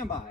Stand by.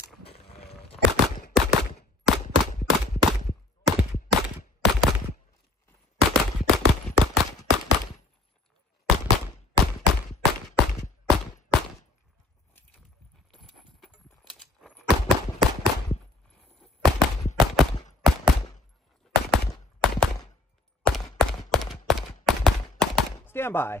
Stand by.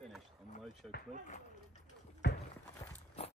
finished. I'm low choke